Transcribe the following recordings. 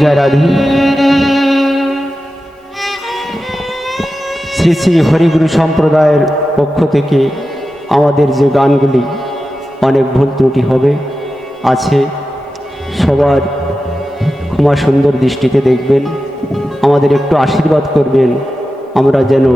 জয় রাধে। শ্রী শ্রী হরিগুরু সম্প্রদায়ের পক্ষ থেকে আমাদের যে গানগুলি অনেক ভুল ত্রুটি হবে আছে সবার ক্ষমা সুন্দর দৃষ্টিতে দেখবেন আমাদের একটু আশীর্বাদ করবেন আমরা যেন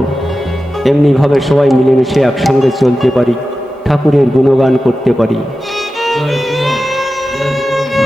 এমনিভাবে সবাই মিলেমিশে একসঙ্গে চলতে পারি ঠাকুরের গুণগান করতে পারি।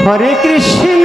হরে কৃষ্ণ।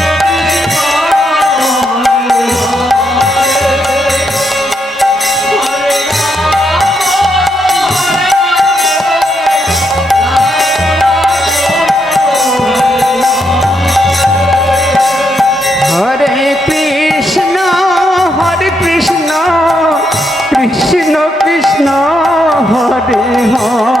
হরে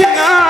হরে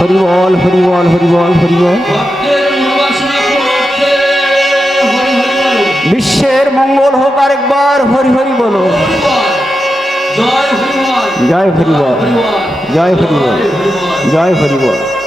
হরিবল হরিবল হরিবল হরিবল। বিশ্বের মঙ্গল হোক আরেকবার হরি হরি বলো। জয় হরিবল। জয় হরিবল। জয় হরিবল। জয় হরিবল।